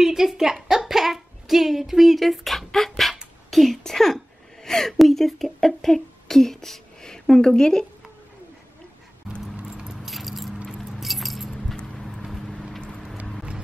We just got a package. We just got a package, huh? We just got a package. Wanna go get it?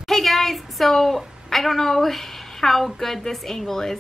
hey guys, so I don't know how good this angle is,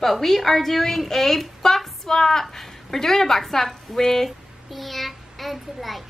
but we are doing a box swap. We're doing a box swap with Yeah, and to like.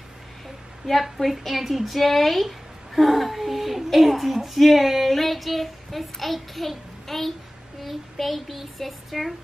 Yep, with Auntie J. Auntie J. Bridget is AKA my baby sister.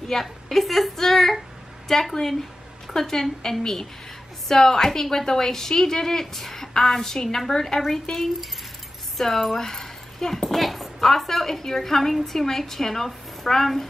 Yep. My sister, Deklan, Clifton, and me. So I think with the way she did it, um, she numbered everything. So yeah. Yes. Also, if you're coming to my channel from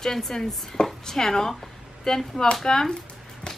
Jensen's channel, then welcome.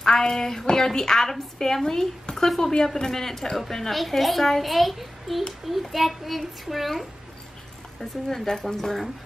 I we are the Adams family. Cliff will be up in a minute to open up his side. AKA he, he Deklan's room. This isn't Deklan's room.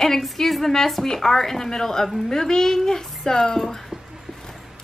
And excuse the mess, we are in the middle of moving, so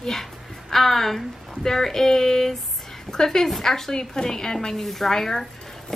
yeah. Um, there is, Cliff is actually putting in my new dryer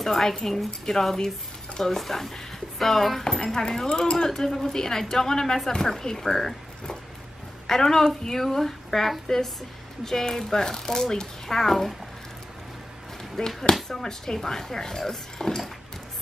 so I can get all these clothes done. So Uh-huh. I'm having a little bit of difficulty and I don't want to mess up her paper. I don't know if you wrap this, Jay, but holy cow. They put so much tape on it. There it goes.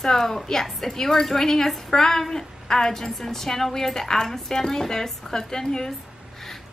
So yes, if you are joining us from uh, Jensen's channel, we are the Adams family. There's Clifton, who's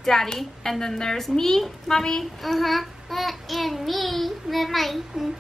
daddy, and then there's me, mommy. uh-huh. Uh, and me with my um,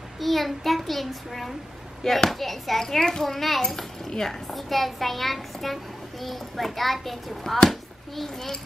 Deklan's room. Yep. Is a terrible mess Yes. because I accidentally forgot to always clean it.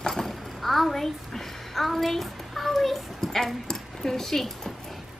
Always, always, always. And who's she?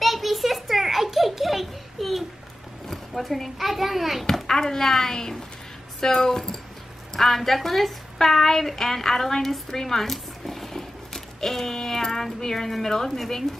Baby sister, I can't AKA What's her name? Adaline. Adaline. So, um, Deklan is five and Adaline is three months. And we are in the middle of moving.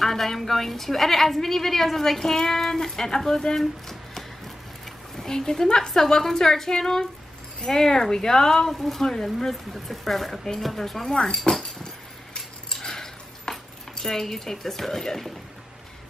And I am going to edit as many videos as I can and upload them and get them up. So welcome to our channel. There we go. Lord have mercy, that took forever. Okay, no, there's one more. Jay, you tape this really good.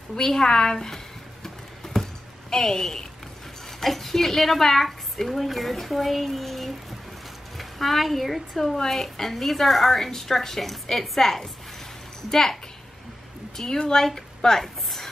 We have a a cute little box. Ooh, I hear a toy. I hear a toy. And these are our instructions. It says, Deck, do you like butts?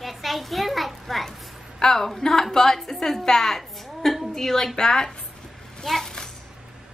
Yes, I do like butts. Oh, not butts. It says bats. do you like bats? Yep.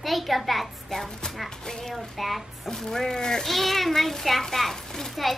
They a bat though, not real bats. Where? And mine's got bats because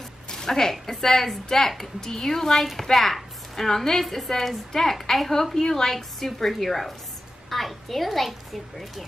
Okay, it says, Deck, do you like bats? And on this, it says, Deck, I hope you like superheroes. I do like superheroes.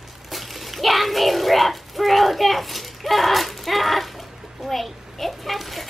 Let me rip through this. Ah, ah. Wait, it has to.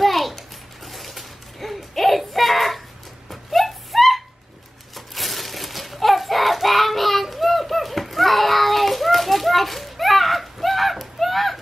Wait. It's a. It's a. It's a Batman. I always wanted one. Ah, ah, ah, ah,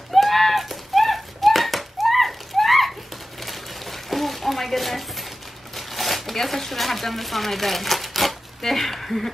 ah, ah, ah, Oh, oh my goodness. I guess I shouldn't have done this on my bed. There.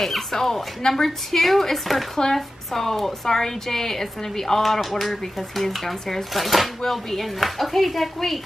Okay, so number two is for Cliff. So sorry, Jay, it's gonna be all out of order because he is downstairs, but he will be in this. Okay, Deck, wait.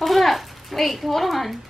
Hold up. Wait, hold on.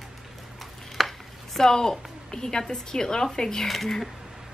So he got this cute little figure.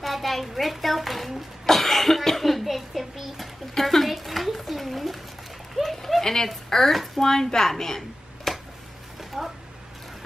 that I ripped open. I wanted it to be perfectly seen. and it's Earth One Batman.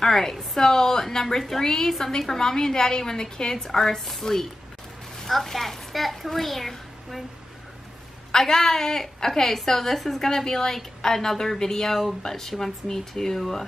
All right, so number three, something for mommy and daddy when the kids are asleep. Oh, okay, step clear. I got it. Okay, so this is gonna be like another video, but she wants me to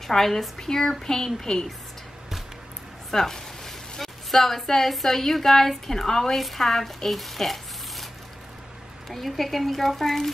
try this pure pain paste. So, so it says, so you guys can always have a kiss. Are you kicking me, girlfriend?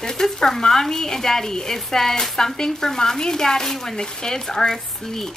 This is for mommy and daddy. It says something for mommy and daddy when the kids are asleep.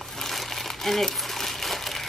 And it's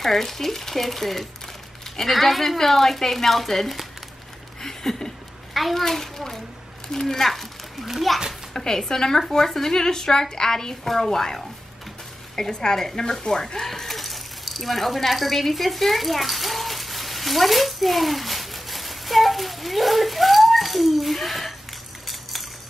Hershey's Kisses. And it doesn't feel like they melted. I want one. no. Yes. Okay, so number four, something to distract Addie for a while. I just had it. Number four. You want to open that for baby sister? Yeah. What is that? The new toy.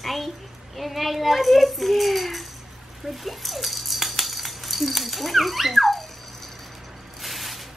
I and I love What is this that? one. What is What is that?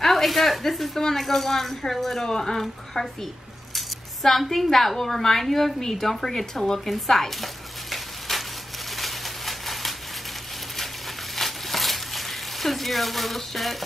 Oh, it go. This is the one that goes on her little um, car seat. Something that will remind you of me. Don't forget to look inside. Cause you're a little shit.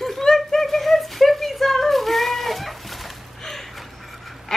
look, Becca has cookies all over it.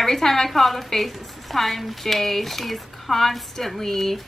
Every time I call to FaceTime Jay, she's constantly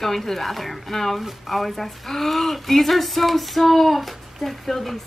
going to the bathroom, and I always ask, oh, "These are so soft." Dad, feel these.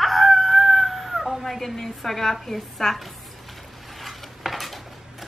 Ah! Oh my goodness, I got a pair of socks.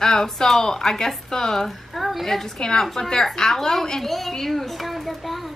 Oh, so I guess the Oh, it look, just came out, but they're aloe infused. On the back.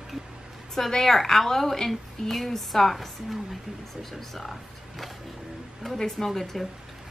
So they are aloe infused socks. Oh my goodness, they're so soft. Oh, they smell good too.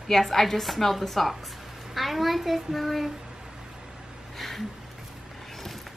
Yes, I just smelled the socks. I want to smell it.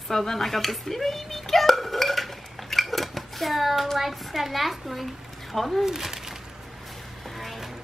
So then I got this little baby cup. So what's the last one? Hold on.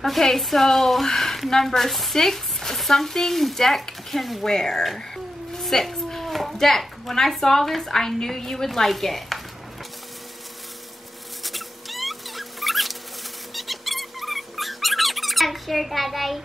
Okay, so number six, something Deck can wear. Six. Deck, when I saw this, I knew you would like it. I'm that I.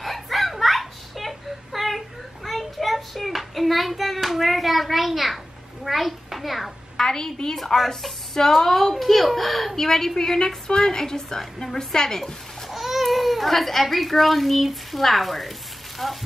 It's a my shirt, my, my dress shirt, and I'm gonna wear that right now. Right now. Addie, these are so cute. You ready for your next one? I just saw it. Number seven. Mm. Because every girl needs flowers. Oh,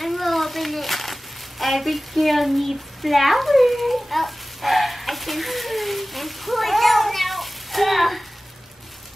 I'm gonna open it. Every girl needs flowers. Oh, I can and pull it down now.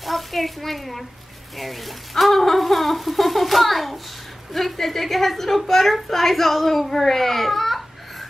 Oh, there's one more. Go. Oh, look, that Deca has little butterflies all over it. Aw.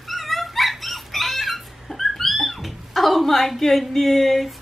I love these pants. Oh my goodness.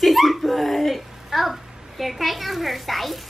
Sissy butt. Oh, they're tight on her size.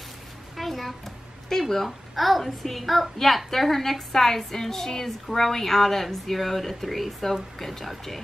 I know. They will. Oh, Let's see. Oh. Yeah, they're her next size, and she is growing out of zero to three. So good job, Jay.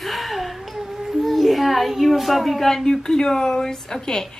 yeah, you and Bubby got new clothes. Okay,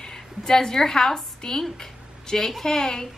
does your house stink? JK.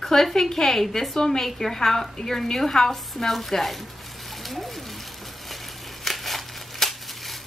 Cliff and K, this will make your house, your new house smell good.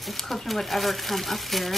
If Clifton would ever come up here,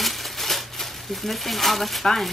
he's missing all the fun.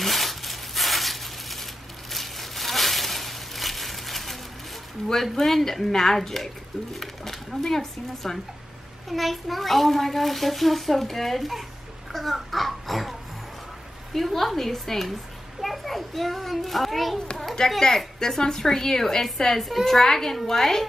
Woodland Magic. Ooh, I don't think I've seen this one. can I smell it? Oh my gosh, that smells so good. You love these things. Yes, I do. Oh. Deck Deck, this one's for you. It says Dragon what?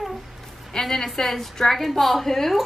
And then it says Dragon Ball who?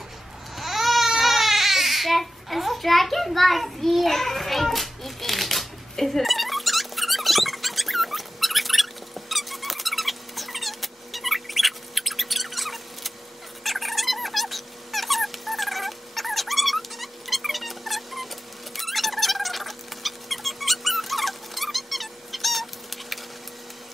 It's it's Dragon Ball Z and Is it?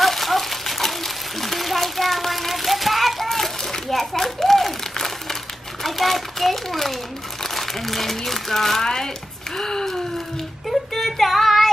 Oh, oh. I think I got one of the bad ones. Yes, I did. I got this one. And then you got.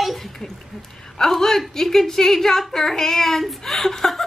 Do. Good, good. Oh look, you can change out their hands.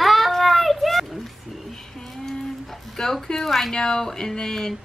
Oh my god. Let me see. And Goku, I know, and then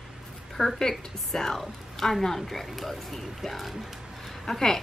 Perfect Cell. I'm not a Dragon Ball Z fan. Okay,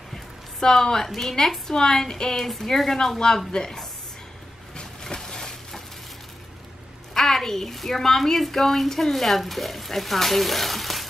so the next one is you're gonna love this. Addie, your mommy is going to love this. I probably will.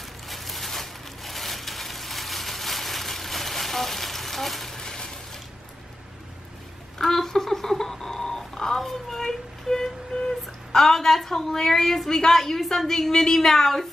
Oh, oh my goodness. Oh, that's hilarious. We got you something Minnie Mouse.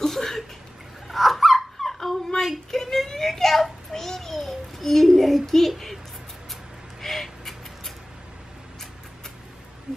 Look. Oh my goodness, look how pretty. You like it?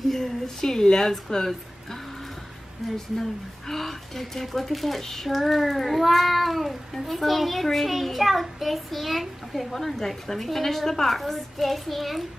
Yeah, she loves clothes. There's another one. Dick, Dick, look at that shirt. Wow. That's and so can you pretty. change out this hand? Okay, hold on, Dick. Let me Can finish the box. this hand?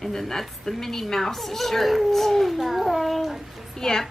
And then that's the Minnie Mouse shirt. So, Yep.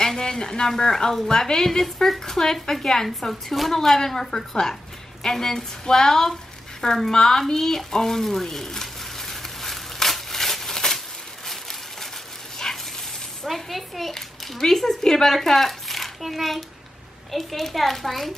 And then number 11 is for Cliff again. So 2 and 11 were for Cliff. And then 12 for Mommy only. Yes. What is it? Reese's Peanut Butter Cups. Can I? Is it a bunch?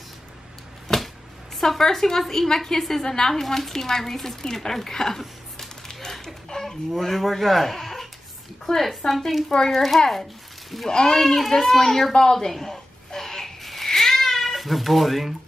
So first he wants to eat my kisses and now he wants to eat my Reese's Peanut Butter Cups. What do I got? Cliff, something for your head. You only need this when you're balding. The balding.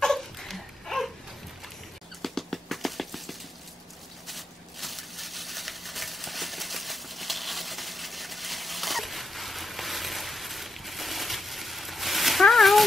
How?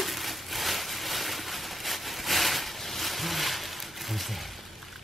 What's that?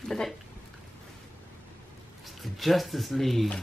But The Justice League.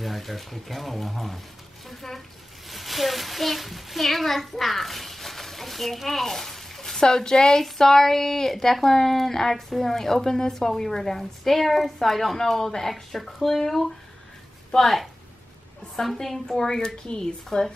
Yeah, I got a cool camera one, huh? Uh-huh. So ca- camouflage. Your head. So Jay, sorry, Deklan accidentally opened this while we were downstairs, so I don't know the extra clue, but something for your keys, Cliff.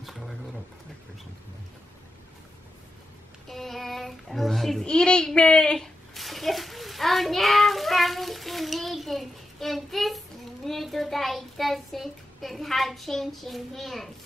It's got like a little pipe or something. And Oh, she's the- eating me. oh now I'm having to need it. And this little guy doesn't have changing hands.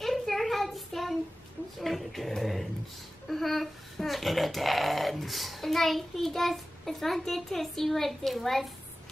And their heads stand. Skeletons. Uh-huh. Uh, Skeletons. And I he just just wanted to see what it was.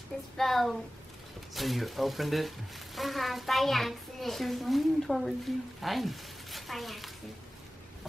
This bow. So you opened it? Uh-huh. By accident. She was leaning towards you. Hi. By accident.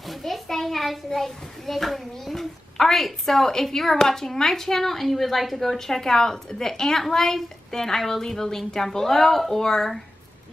And this guy has like little wings. All right, so if you are watching my channel and you would like to go check out the ant life, then I will leave a link down below or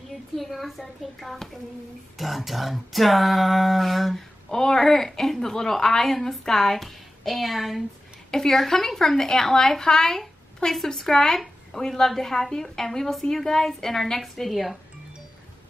You can also take off the wings. Dun dun dun. or in the little eye in the sky. And if you are coming from the Ant Life hi, please subscribe. We'd love to have you, and we will see you guys in our next video.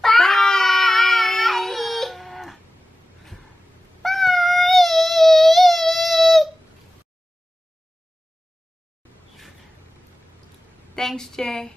Bye. Thanks, Jay.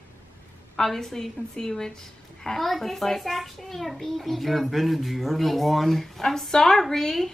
Obviously, you can see which hat Oh, Cliff this likes. is actually a BB You're gun. been to the one. I'm sorry.